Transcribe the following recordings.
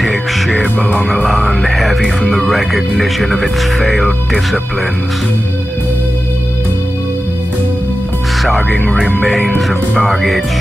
take shape along a land heavy from the recognition of its failed disciplines. Sagging remains of baggage.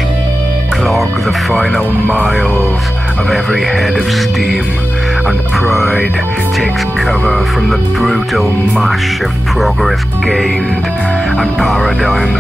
Clog the final miles of every head of steam, and pride takes cover from the brutal mash of progress gained. And paradigms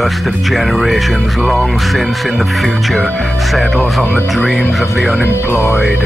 dust of generations long since in the future settles on the dreams of the unemployed,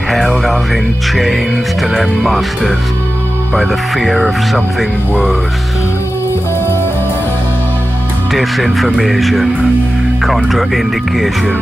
held as in chains to their masters by the fear of something worse. Disinformation, contraindication,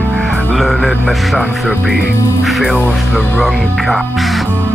learned misanthropy fills the wrung caps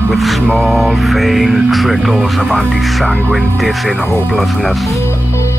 with small vain trickles of anti-sanguine disin hopelessness.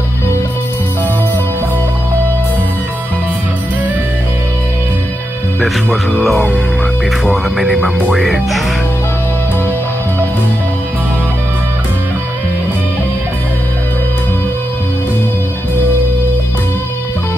This was long before the minimum wage.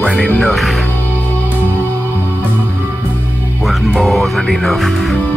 When enough was more than enough.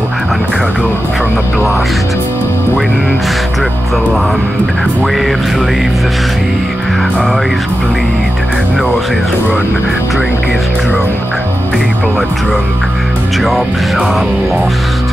And cuddle from the blast. Winds strip the land, waves leave the sea, eyes bleed, noses run, drink is drunk, people are drunk, jobs are lost.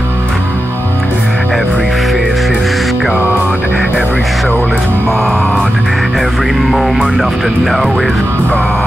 Every face is scarred, every soul is marred, every moment after now is barred.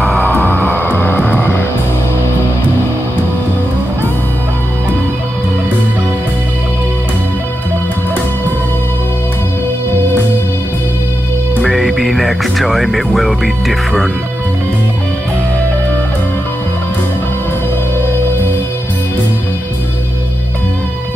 Maybe next time it will be different.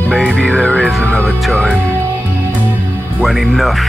Maybe there is another time when enough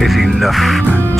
is enough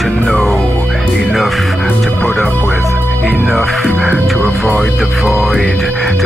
to know, enough to put up with, enough to avoid the void, to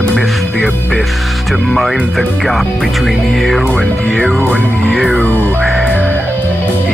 abyss, to mind the gap between you and you and you.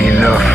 Enough.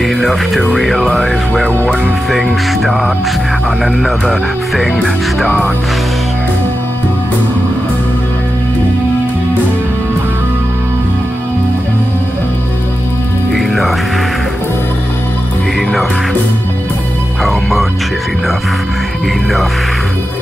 Enough to realize where one thing starts and another thing starts.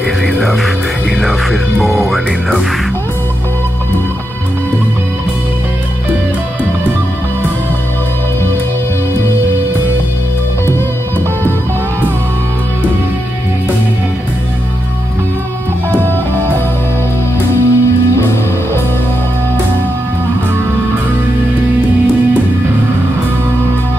Is enough. Enough is more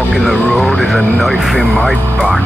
In the road is a knife in my back.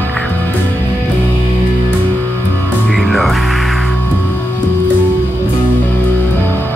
Enough.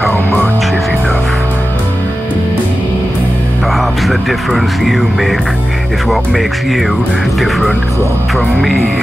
How much is enough? Perhaps the difference you make. It's what makes you different from me.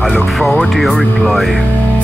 I look forward to your reply.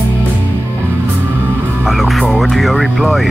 I look forward to your reply.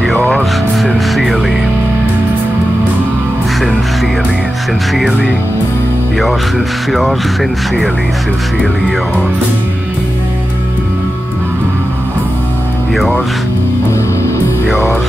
Yours sincerely. Sincerely. Sincerely. Yours, yours sincerely. Sincerely yours. Yours. Yours.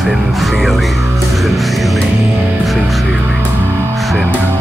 Sincerely. Sincerely. Sincerely.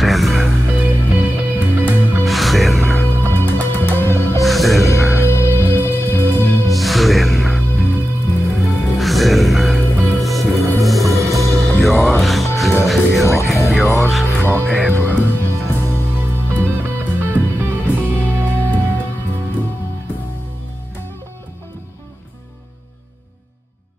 sin. Sin.